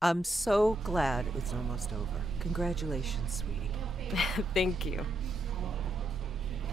I'm so glad it's almost over. Congratulations, sweetie. Thank you.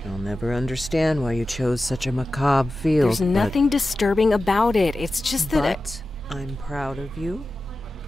I'll never understand why you chose such a macabre field. There's nothing disturbing about it. It's just that. But I... I'm proud of you.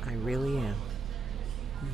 I really am.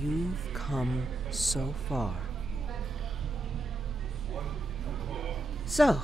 You've come so far. So,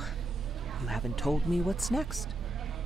you haven't told me what's next.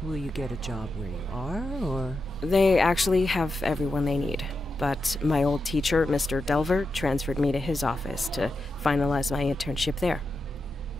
Will you get a job where you are, or? They actually have everyone they need. But my old teacher, Mr. Delver, transferred me to his office to finalize my internship there.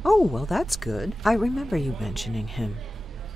Oh, well, that's good. I remember you mentioning him.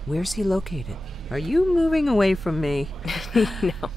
Where's he located? Are you moving away from me? no.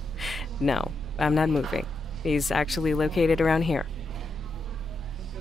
No, I'm not moving. He's actually located around here.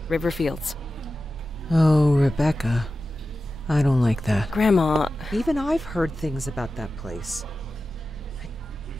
Riverfields. Oh, Rebecca. I don't like that. Grandma. Even I've heard things about that place. I'd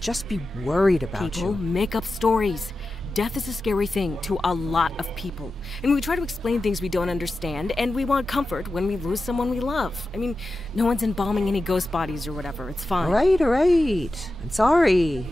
just be worried about people you. People make up stories. Death is a scary thing to a lot of people. And we try to explain things we don't understand, and we want comfort when we lose someone we love. I mean, no one's embalming any ghost bodies or whatever. It's fine. All right, all right. I'm sorry.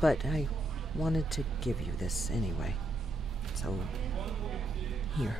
But I wanted to give you this anyway. So, here.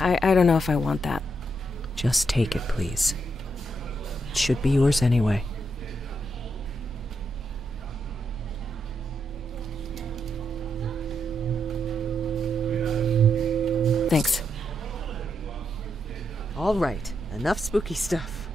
I, I don't know if I want that. Just take it, please. It should be yours anyway. Thanks. All right, enough spooky stuff.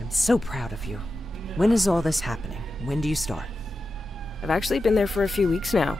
I'm so proud of you. When is all this happening? When do you start? I've actually been there for a few weeks now.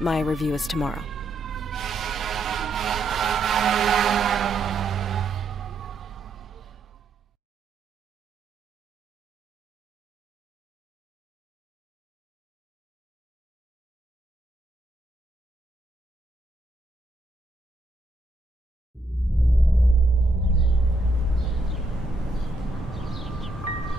My review is tomorrow.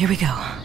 Here we go.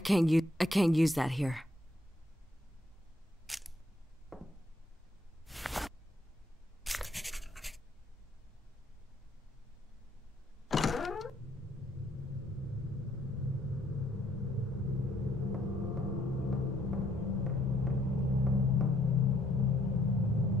I can't use I can't use that here.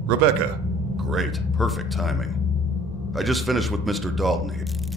Rebecca, great, perfect timing. I just finished with Mr. Dalton. He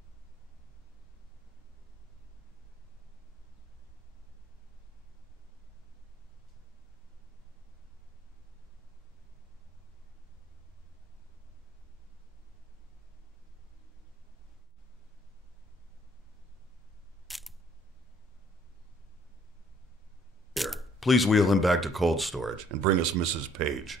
Please wheel him back to cold storage and bring us Mrs. Page.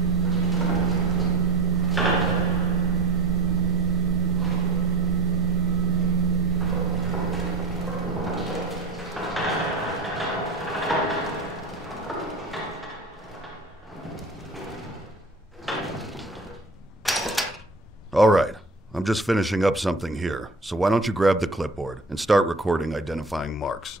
Just finishing up something here, so why don't you grab the clipboard and start recording identifying marks?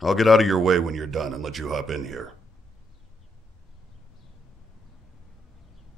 I'll get out of your way when you're done and let you hop in here.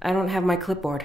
I don't have my clipboard.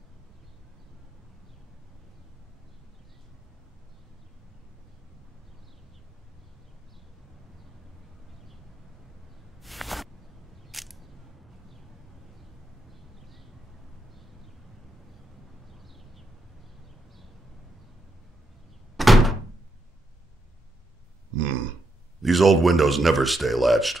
These old windows never stay latched.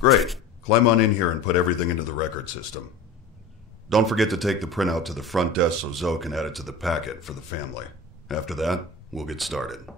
Great. Climb on in here and put everything into the record system. Don't forget to take the printout to the front desk so Zoe can add it to the packet for the family. After that, we'll get started.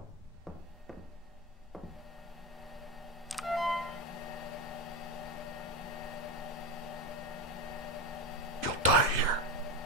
You'll die here.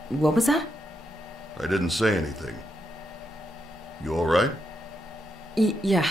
What was that? I didn't say anything. You alright? Yeah,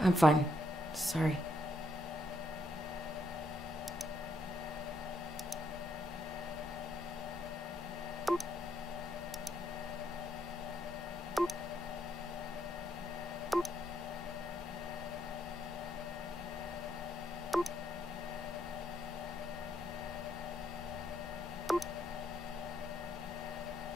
I'm fine. Sorry.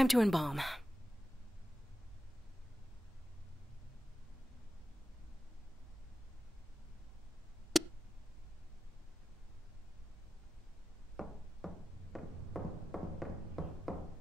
Time to embalm.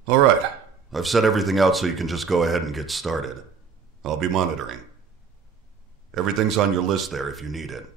All right. I've set everything out so you can just go ahead and get started. I'll be monitoring. Everything's on your list there if you need it.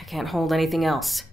I can't hold anything else.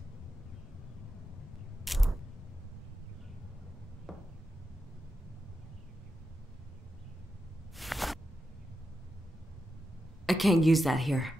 I can't use that here.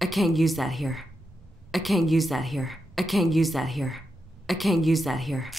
I can't use that here. I can't use that here. I can't use that here. I can't use that here.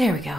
There we go.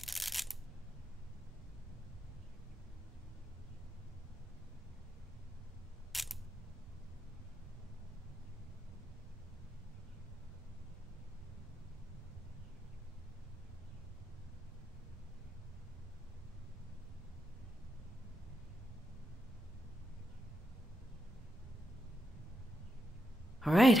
All right.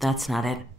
That's not it.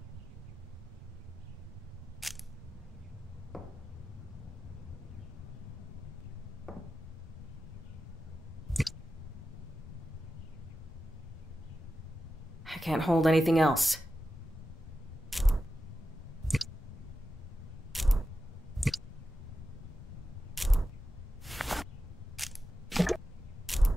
Can't hold anything else.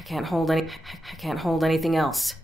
I can't hold any. I can't hold anything else.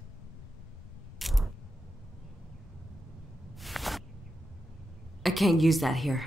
I can't use that here.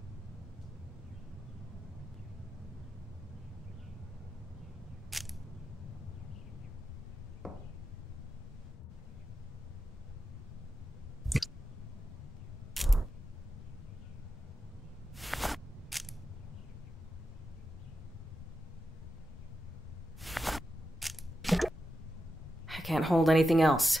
I can't hold anything else.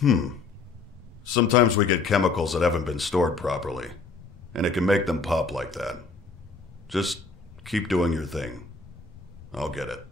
Hmm. Sometimes we get chemicals that haven't been stored properly, and it can make them pop like that. Just keep doing your thing. I'll get it.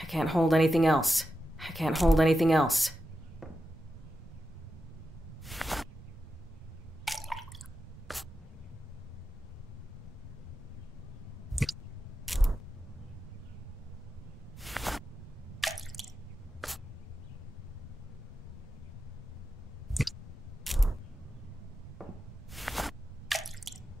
I can't hold anything else. I can't hold anything else.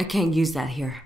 I can't use that here.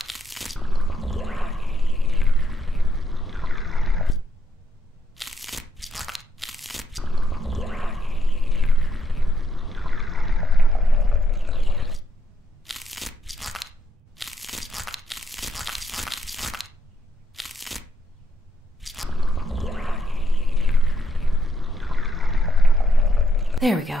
There we go.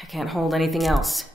I can't hold anything else.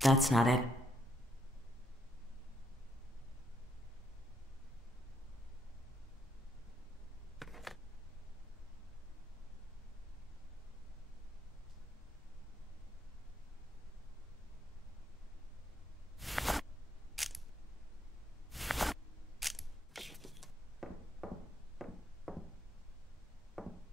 That's not it.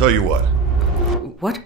Tell you what, What?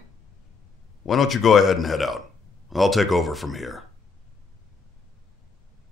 why don't you go ahead and head out? I'll take over from here.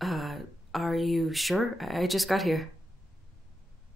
Uh, are you sure? I I just got here.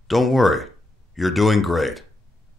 Don't worry, you're doing great.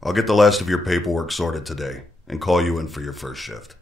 I'll get the last of your paperwork sorted today and call you in for your first shift.